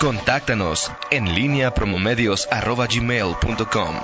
Contáctanos en línea promomedios.com.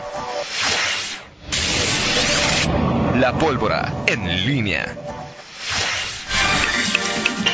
La pólvora en línea.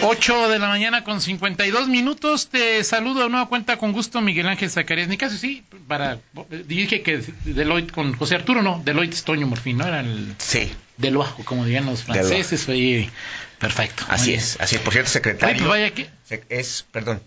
8 de la mañana con 52 minutos. Te saludo de nueva cuenta con gusto, Miguel Ángel Zacarías. Ni caso sí, para. Dije que Deloitte con José Arturo, no. Deloitte es Toño Morfín, ¿no? Era el. Sí. Deloajo, como dirían los franceses. Oye, perfecto. Así es, así es. Por cierto, secretario. Pues vaya que... Es, perdón,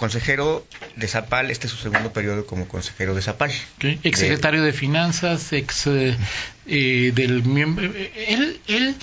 consejero de Zapal, este es su segundo periodo como consejero de Zapal. Ex secretario de... Finanzas, ex eh, eh, del miembro. Eh, él, él,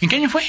¿en qué año fue?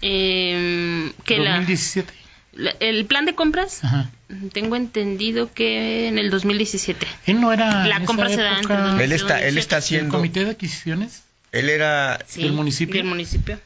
Eh, que 2017. La, el plan de compras, Ajá. tengo entendido que en el 2017. Él no era. La compra se da entre Él está, él está haciendo. ¿El comité de adquisiciones? Él era. Sí, ¿Del municipio? Del municipio.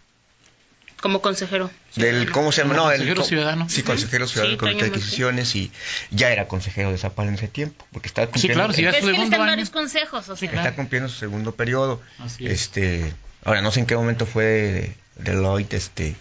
Como consejero. Del, ¿Cómo se llama? No, consejero el, ciudadano. Sí, consejero ciudadano del Comité de Adquisiciones y ya era consejero de Zapal en ese tiempo, porque estaba cumpliendo... Sí, claro, si ya es su segundo están año. varios consejos, o sea. Está cumpliendo su segundo periodo. Así es. Este, ahora no sé en qué momento fue de, Deloitte, este...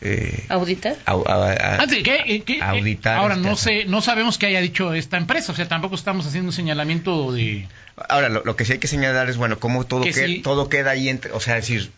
Eh, ¿Auditar? Au, a, a, Ah, ¿sí? ¿Qué, qué, auditar. Ahora, este, no sé, no sabemos qué haya dicho esta empresa, o sea, tampoco estamos haciendo un señalamiento de... Ahora, lo, lo que sí hay que señalar es, bueno, cómo todo, Que que, sí. todo queda ahí, entre, o sea, decir,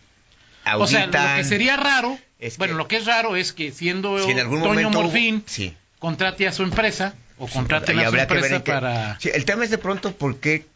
O sea, lo que sería raro, Es bueno, lo que es raro es que siendo si en algún Toño momento Morfín sí. contrate a su empresa o contrate a su que empresa para... Sí, el tema es de pronto por qué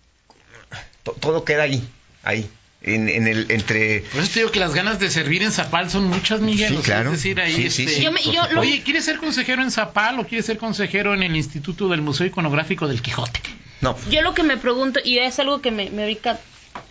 to- todo queda ahí, ahí, en, en el, entre... Por eso te digo que las ganas de servir en Zapal son muchas, Miguel. Sí, o sea, claro. Es decir, ahí Sí, sí, este, sí, Yo me- por yo supuesto. lo- Oye, ¿quieres ser consejero en Zapal o quieres ser consejero en el Instituto del Museo Iconográfico del Quijote? No, Yo lo que me pregunto, y es algo que me, me ubica,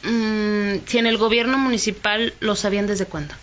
mm, si en el gobierno municipal lo sabían desde cuándo.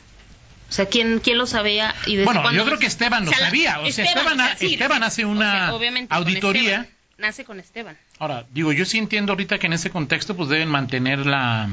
O sea, ¿quién, quién lo sabía y desde Bueno, cuándo? yo creo que Esteban lo O sea, la- sabía. O sea, Esteban, o sea, sí, Esteban hace una o sea, obviamente con auditoría. Esteban. Nace con Esteban. Ahora, digo, yo sí entiendo ahorita que en ese contexto pues deben mantener la...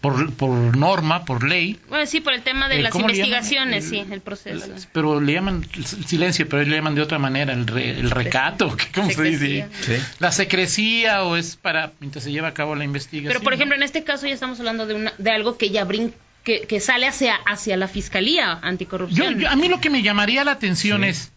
Por, por norma, por ley, Bueno, sí, por el tema de Eh, las investigaciones, El- sí, el proceso. pero le llaman el silencio, pero le llaman de otra manera, el, re- el recato, ¿qué- ¿cómo se dice? Secrecía. sí. La secrecía o es para mientras se lleva a cabo la investigación. Pero, por ejemplo, en este caso ya estamos hablando de, una, de algo que ya brin que, que sale hacia, hacia la Fiscalía Yo, Anticorrupción. yo- a mí lo que me llamaría la atención Sí. es,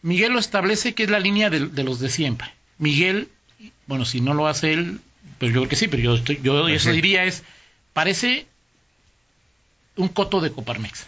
Miguel lo establece que es la línea de, de los de siempre. Miguel, bueno, si no lo hace él, pues yo creo que sí, pero yo, estoy- yo eso diría es, parece un coto de Coparmex.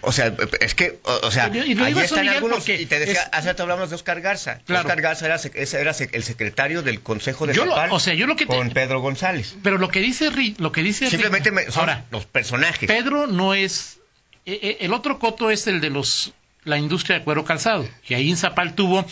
O sea, es que, o, o sea, Y ahí están Miguel, algunos, y te decía, es- hace rato hablamos de Oscar Garza. Claro. Oscar Garza era, era el secretario del Consejo de Yo lo- Zapal o sea, yo lo que te- con Pedro González. Pero lo que dice lo que dice Simplemente me- son ahora los personajes. Pedro no es eh, eh, el otro coto es el de los la industria de cuero calzado que ahí en Zapal tuvo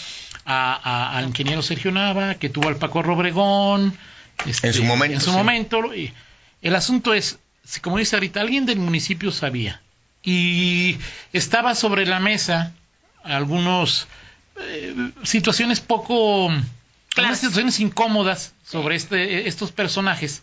a- a- al ingeniero Sergio Nava que tuvo al Paco Robregón este, En su momento, en su sí. momento y el asunto es si como dice ahorita alguien del municipio sabía y estaba sobre la mesa algunos eh, situaciones poco Claro. algunas situaciones incómodas sobre este estos personajes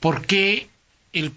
¿por qué el,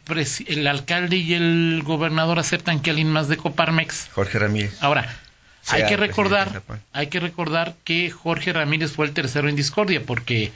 el alcalde y el gobernador aceptan que alguien más de Coparmex? Jorge Ramírez. Ahora, hay que presidente de recordar, hay que recordar que Jorge Ramírez fue el tercero en discordia, porque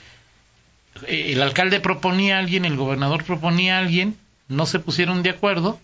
eh, el alcalde proponía a alguien, el gobernador proponía a alguien, no se pusieron de acuerdo,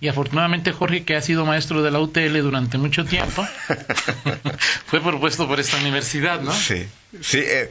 y afortunadamente Jorge, que ha sido maestro de la UTL durante mucho tiempo, fue propuesto por esta universidad, ¿no? Sí, sí, eh,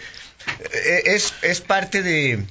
eh, es, es parte de,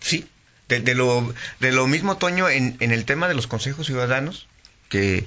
sí, de, de lo, de lo mismo, Toño, en, en el tema de los consejos ciudadanos, que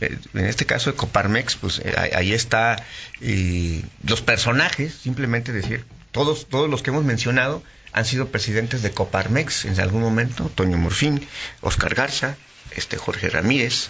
en este caso de Coparmex, pues eh, ahí- está y los personajes, simplemente decir, todos, todos los que hemos mencionado han sido presidentes de Coparmex en algún momento, Toño Morfín, Oscar Garza, este Jorge Ramírez,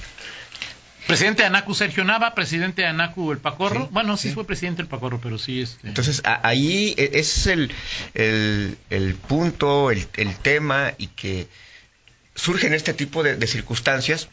Presidente de ANACU Sergio Nava, presidente de ANACU el Pacorro. Sí, bueno, sí, sí. fue presidente el Pacorro, pero sí este. Entonces, a- ahí e- ese es el, el, el punto, el, el tema, y que surgen este tipo de, de circunstancias.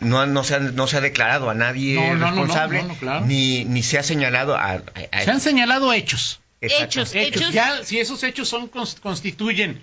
No, no, se ha, no se ha declarado a nadie No, no, no, no, responsable, no, no, claro. ni, ni se ha señalado a... a- a- Se han señalado hechos. Hechos, hechos. Ya, si esos hechos son cons- constituyen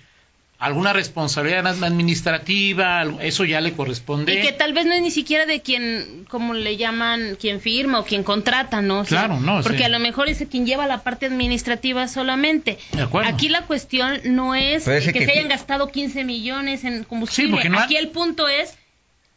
alguna responsabilidad administrativa, eso ya le corresponde. Y que tal vez no es ni siquiera de quien, como le llaman, quien firma o quien contrata, ¿no? O sea, Claro, no, Porque sí. a lo mejor es quien lleva la parte administrativa solamente. De acuerdo. Aquí la cuestión no es que, se hayan gastado 15 millones en combustible. Sí, porque no ha- Aquí el punto es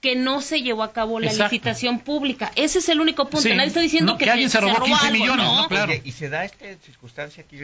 que no se llevó a cabo la Exacto. licitación pública. Ese es el único punto. Sí, Nadie está diciendo no, que, que alguien se robó 15 algo, millones, ¿no? ¿no? Claro. Oye, y se da esta circunstancia aquí,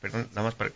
perdón, nada más para...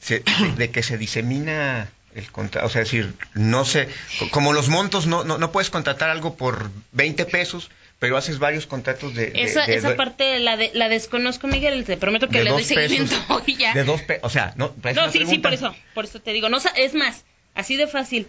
se- de, que se disemina el contrato, o sea, es decir, no sé, co- como los montos, no, no, no puedes contratar algo por 20 pesos, pero haces varios contratos de... de- Esa, de- esa de- parte la, de, la desconozco, Miguel. Te prometo que le doy dos pesos, seguimiento y ya. De dos pesos, o sea, no... No, sí, sí, pregunta. por eso, por eso te digo. No, es más, así de fácil.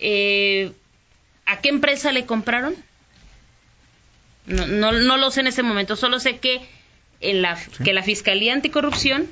Eh, ¿A qué empresa le compraron? No, no, no lo sé en ese momento, solo sé que, en la, que la Fiscalía Anticorrupción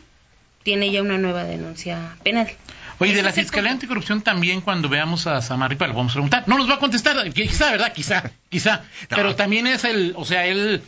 tiene ya una nueva denuncia penal. Oye, de la Fiscalía. Anticorrupción también cuando veamos a Samarripa le vamos a preguntar. No nos va a contestar, quizá, ¿verdad? Quizá, quizá. No. Pero también es el, o sea, él,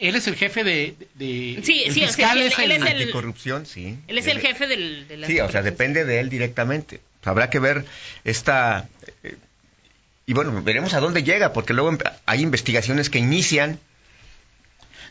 él es el jefe de... de- Sí, el sí, o sea, fiscal sí, es él el... es el- Anticorrupción, sí. Él es el jefe del, de la Sí, o sea, depende de él directamente. Habrá que ver esta... y bueno, veremos a dónde llega, porque luego hay investigaciones que inician,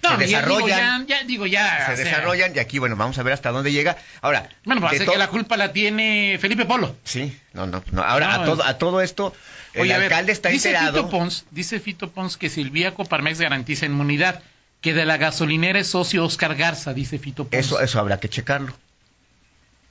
No, se digo, desarrollan, ya, ya, digo, ya. se o sea, desarrollan, y aquí, bueno, vamos a ver hasta dónde llega. Ahora, Bueno, parece to- que la culpa la tiene Felipe Polo. Sí, no, no, no. Ahora, No, a, todo, a todo esto, el Oye, ver, alcalde está dice enterado... Fito Pons, dice Fito Pons que Silvia Coparmex garantiza inmunidad, que de la gasolinera es socio Oscar Garza, dice Fito Pons. Eso, eso habrá que checarlo.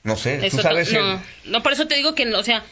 No sé, Eso tú sabes... ta- el- no, no, por eso te digo que, no, o sea,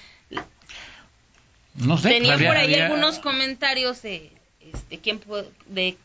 no sé. tenía habría- por ahí habría- algunos comentarios de, este, quién de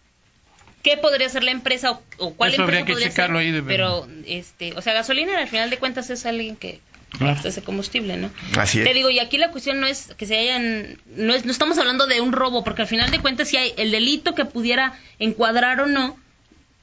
qué podría hacer la empresa o, o cuál Eso habría empresa que podría checarlo ser, ahí de pero este o sea gasolina al final de cuentas es alguien que Claro. hace combustible no Así es. te digo y aquí la cuestión no es que se hayan no es no estamos hablando de un robo porque al final de cuentas si hay el delito que pudiera encuadrar o no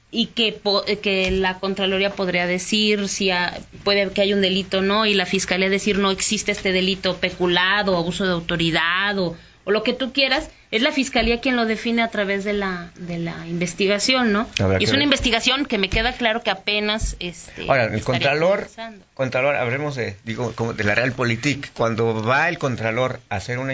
y que po- eh, que la contraloría podría decir si ha- puede que hay un delito o no y la fiscalía decir no existe este delito peculado abuso de autoridad o, o lo que tú quieras es la fiscalía quien lo define a través de la de la investigación no y es una ver. investigación que me queda claro que apenas este Ahora, el Contralor. Contralor, hablemos de, digo, como de la Realpolitik, cuando va el Contralor a hacer una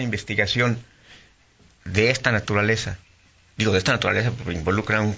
investigación de esta naturaleza, digo de esta naturaleza porque involucra un-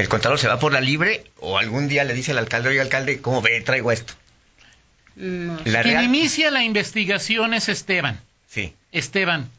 el Contralor se va por la libre o algún día le dice al alcalde, oiga alcalde, ¿cómo ve? Traigo esto. No. La Quien Real, inicia la investigación es Esteban. sí, Esteban,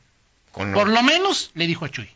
con por lo menos le dijo a Chuy.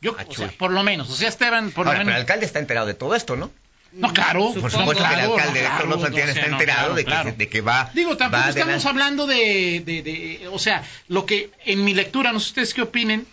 Yo, A o sea, Chuy. por lo menos. O sea, Esteban, por Ahora, lo pero el menos. alcalde está enterado de todo esto, ¿no? No, claro, Por supuesto que el alcalde claro, Héctor López Santillana o sea, está no, enterado claro, de, que, claro. de que va. Digo, tampoco va estamos adelante. hablando de, de- de- O sea, lo que en mi lectura, no sé ustedes qué opinen,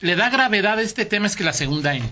le da gravedad a este tema es que la segunda en,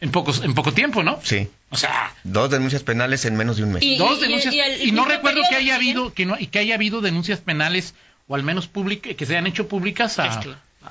en, pocos, en poco tiempo, ¿no? Sí, O sea, dos denuncias penales en menos de un mes. Y- dos denuncias. y Y, el- no recuerdo que haya también. habido que no, y que haya habido denuncias penales, o al menos pública, que se han hecho públicas a,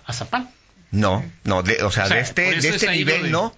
a Zapal. No, no, de, o sea, O sea, de este, de es este nivel de- no.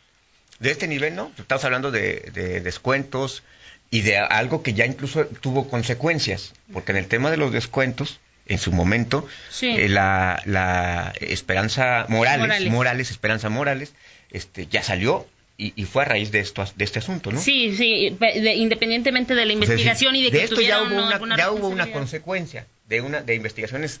De este nivel no. Estamos hablando de, de descuentos y de algo que ya incluso tuvo consecuencias. Porque en el tema de los descuentos, en su momento, Sí. eh, la, la Esperanza Morales, Morales. Morales, Esperanza Morales, este, ya salió y, y fue a raíz de, esto, de este asunto, ¿no? Sí, sí, pe- de- independientemente de la investigación y de que esto ya hubo una, ya hubo una consecuencia de una de investigaciones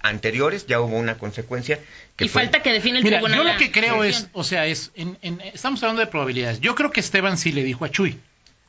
anteriores ya hubo una consecuencia que Y fue- falta que define el Mira, tribunal. yo lo que creo es, o sea, es, en- en- estamos hablando de probabilidades. Yo creo que Esteban sí le dijo a Chuy,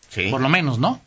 sí. por lo menos, ¿no?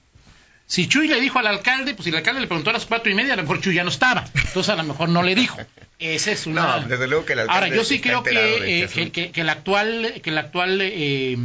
Si Chuy le dijo al alcalde, pues si el alcalde le preguntó a las cuatro y media, a lo mejor Chuy ya no estaba. Entonces a lo mejor no le dijo. Esa es una... No, desde luego que el alcalde Ahora, yo sí creo que, eh, este que, que- que el actual, que el actual eh,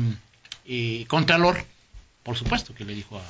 eh, Contralor, por supuesto que le dijo a,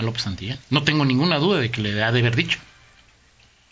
a López Santillán. No tengo ninguna duda de que le ha de haber dicho.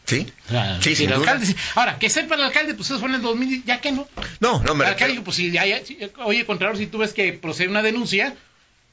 Sí, O sea, sí, si sin el duda. alcalde, sí. Ahora, que sepa el alcalde, pues eso fue en el 2000, ya que no. No, no, me El alcalde dijo, pues si, ya- ya- oye, Contralor, si tú ves que procede una denuncia,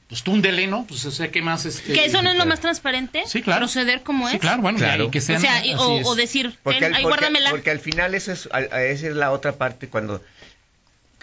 pues túndele, ¿no? Pues o sea, ¿qué más? Este, Que eso no es lo claro. más transparente. Sí, claro. Proceder como Sí, es. claro, bueno, Claro. ya, y que O sea, y- o, o decir, Porque, "Ten, al, ahí porque- guárdamela. porque al final eso es, a- a- esa es la otra parte cuando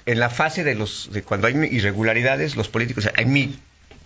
en la fase de los de cuando hay irregularidades los políticos en mi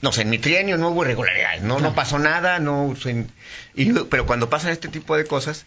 no sé en mi trienio no hubo irregularidades no no pasó nada no y no- pero cuando pasan este tipo de cosas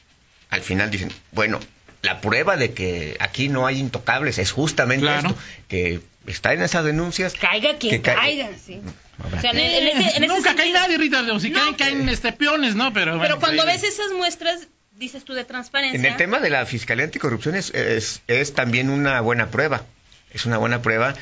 al final dicen bueno la prueba de que aquí no hay intocables es justamente Claro. esto que está en esas denuncias Caiga quien que ca- caiga, sí. Habrá O sea, en, que- en ese, en ese Nunca cae sentido- nadie, Rita. o Si No, caen, caen este, peones, ¿no? Pero, bueno, Pero cuando ves esas muestras, dices tú de transparencia. En el tema de la Fiscalía Anticorrupción es, es, es también una buena prueba. Es una buena prueba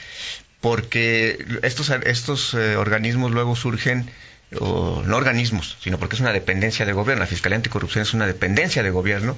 porque estos, estos eh, organismos luego surgen o no organismos, sino porque es una dependencia de gobierno. La Fiscalía Anticorrupción es una dependencia de gobierno.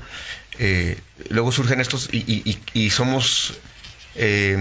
Eh, luego surgen estos y, y- y- y somos, eh,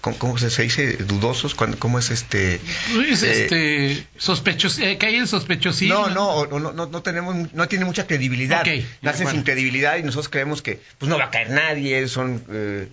¿cómo, cómo se dice? Dudosos. ¿Cuándo- ¿Cómo es este? Pues, Eh, este, sospechos, eh, que hay el sospechosismo. no, no, no, no, no tenemos, no tiene mucha credibilidad. Ok, de Nacen sin credibilidad y nosotros creemos que pues no va a caer nadie, son eh,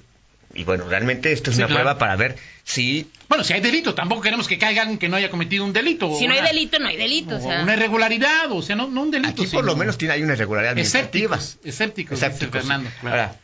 y bueno, realmente esto es Sí, una claro. prueba para ver si Bueno, si hay delito, tampoco queremos que caiga alguien que no haya cometido un delito. Si no hay delito, no hay delito. O sea, Una irregularidad, o sea, no, no un delito. aquí por lo menos tiene hay una irregularidad administrativa. Escépticos, escépticos. Fernando. Claro. Ahora,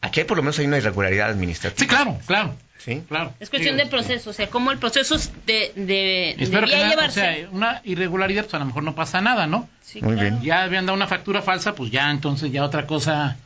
aquí por lo menos hay una irregularidad administrativa. Sí, claro, claro, ¿Sí? claro. es cuestión Digo, de proceso. O sea, cómo el proceso es de, de, Espero que nada, o llevarse. sea, una irregularidad, pues a lo mejor no pasa nada, ¿no? Sí, Muy claro. bien. Ya habían dado una factura falsa, pues ya entonces ya otra cosa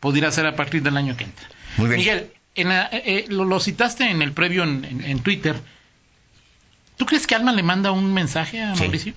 podría ser a partir del año que entra. Muy bien. Miguel, en la- eh, eh, lo, lo citaste en el previo en, en- en Twitter. ¿Tú crees que Alma le manda un mensaje a Sí. Mauricio?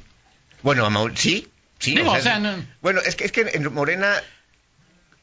Bueno, a Maur- sí, sí. Digo, o sea, no- Bueno, es que, es que en Morena,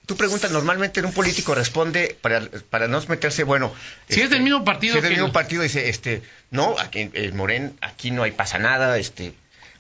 tú preguntas, normalmente un político responde para, para no meterse, bueno... Si es del mismo partido Si es del que mismo el- partido, dice, este, no, aquí en Moren, aquí no hay pasa nada, este,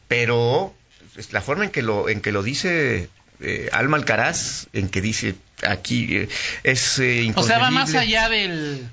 pero es la forma en que lo, en que lo dice eh, Alma Alcaraz, en que dice aquí eh, es eh, O sea, va más allá del...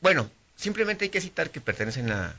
Bueno, simplemente hay que citar que pertenecen a...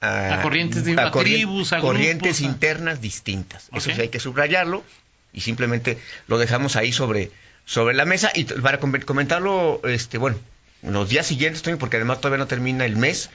A, A corrientes de- a tribus, a corrientes grupos, internas distintas. Eso sí hay que subrayarlo y simplemente lo dejamos ahí sobre, sobre la mesa y para com- comentarlo, este, bueno, los días siguientes, porque además todavía no termina el mes,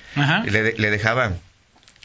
le, le dejaba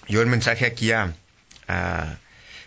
yo el mensaje aquí a, a-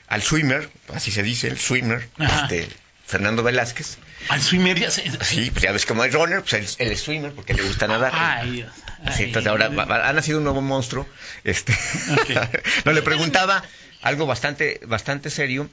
al swimmer, así se dice, el swimmer, Ajá. este, Fernando Velázquez. Al swimmer ya se- Sí, pues ya ves cómo es runner, pues él, es swimmer porque le gusta nadar. Ay, Dios. Ay. entonces ahora va- va- ha nacido un nuevo monstruo. Este, no le preguntaba algo bastante, bastante serio.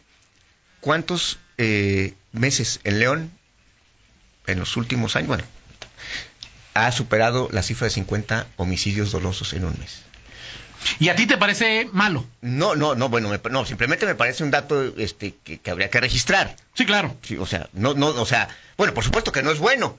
¿Cuántos eh, meses en León, en los últimos años, bueno, ha superado la cifra de 50 homicidios dolosos en un mes? ¿Y a ti te parece malo? No, no, no, bueno, me- no, simplemente me parece un dato este, que, que habría que registrar. Sí, claro. Sí, o sea, no, no, o sea, bueno, por supuesto que no es bueno.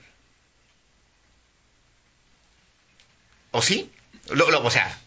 ¿O sí? Lo- lo- o sea,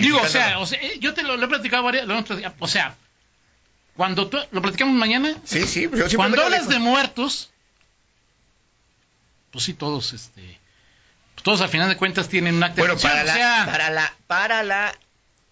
Digo, o sea, o sea, eh, yo te lo, lo he platicado varias, lo platicado, o sea, cuando tú, lo platicamos mañana, Sí, sí, yo cuando hablas de muertos, pues sí, todos, este, todos al final de cuentas tienen un acta de Bueno, para o la, sea, para la, para la,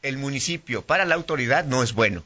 el municipio, para la autoridad no es bueno.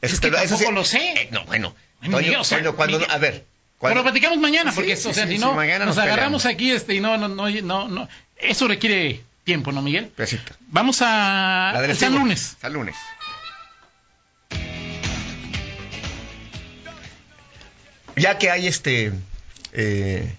Eso Es que lo- eso tampoco lo sé. Eh, no, bueno, Ay, Toño, cuando, a ver, pero lo platicamos mañana, Sí, porque, sí, o sea, sí, si sí, no, nos nos agarramos aquí, este, y no, no, no, no, no, eso requiere tiempo, ¿no, Miguel? Besito. Vamos a, La Estivo. Lunes. San lunes. Ya que hay este. eh,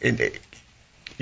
en- eh,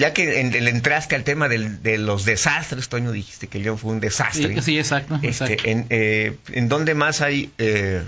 ya que en- le entraste al tema del- de los desastres, Toño, dijiste que León fue un desastre. Sí, sí, exacto, Este, exacto. en, eh, ¿En dónde más hay eh,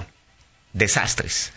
desastres?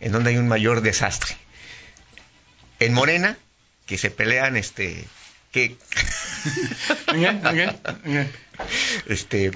¿En dónde hay un mayor desastre? En Morena, que se pelean, este, que, este,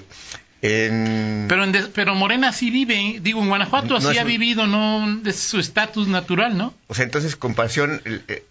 en... Pero, en pero Morena sí vive, digo, en Guanajuato No así ha un- vivido, ¿no? Es su estatus natural, ¿no? O sea, entonces, comparación, eh, eh,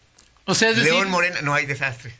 O sea, es decir, León Morena, no hay desastre.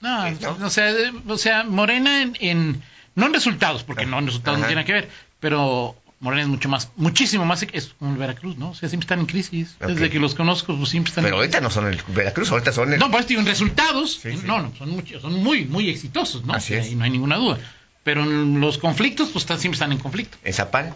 no, ¿no? o sea, eh, o sea, Morena en, en- no en resultados, porque no en resultados no tiene que ver, pero Morena es mucho más, muchísimo más, es como el Veracruz, ¿no? O sea, siempre están en crisis. Desde que los conozco, pues siempre están Pero en ahorita no son el Veracruz, ahorita son el... No, pues digo, en resultados, Sí, sí. no, no, son, muchos, son muy, muy exitosos, ¿no? Así es. Y no hay ninguna duda. Pero en los conflictos, pues están- siempre están en conflicto. En Zapal.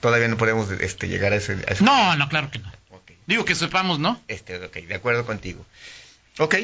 Todavía no podemos este, llegar a ese... a ese- No, no, claro que no. Digo que sepamos, ¿no? Este, ok, de acuerdo contigo. Ok,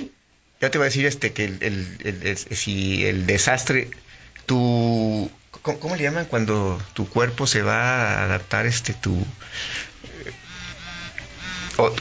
ya te voy a decir este que el- el- si el desastre, tu... ¿cómo, cómo le llaman cuando tu cuerpo se va a adaptar, este, tu... o-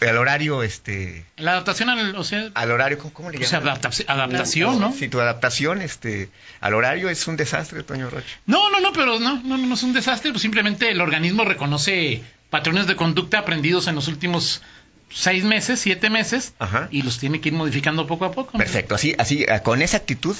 el horario, este... La adaptación al, o sea, Al horario, ¿cómo, cómo le llaman? adapta- adaptación, ¿no? Si tu adaptación este, al horario es un desastre, Toño Rocha. No, no, no, pero no, no, no es un desastre, pues simplemente el organismo reconoce patrones de conducta aprendidos en los últimos seis meses, siete meses, Ajá. y los tiene que ir modificando poco a poco. ¿no? Perfecto, así, así, ah, con esa actitud,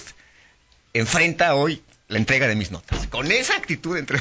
enfrenta hoy la entrega de mis notas. Con esa actitud entre...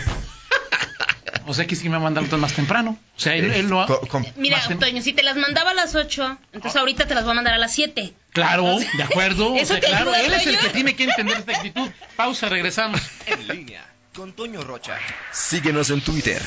O sea, que sí me va a mandar otras más temprano. O sea, él, él lo ha... Con- Mira, Toño, si te las mandaba a las 8, entonces ahorita te las voy a mandar a las 7. Claro, de acuerdo. o ¿Eso sea, te claro, ayuda, él es el que tiene que entender esta actitud. Pausa, regresamos. En En línea con Toño Rocha. Síguenos en Twitter,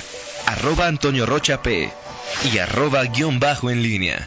arroba Antonio Rocha P y arroba guion bajo en línea.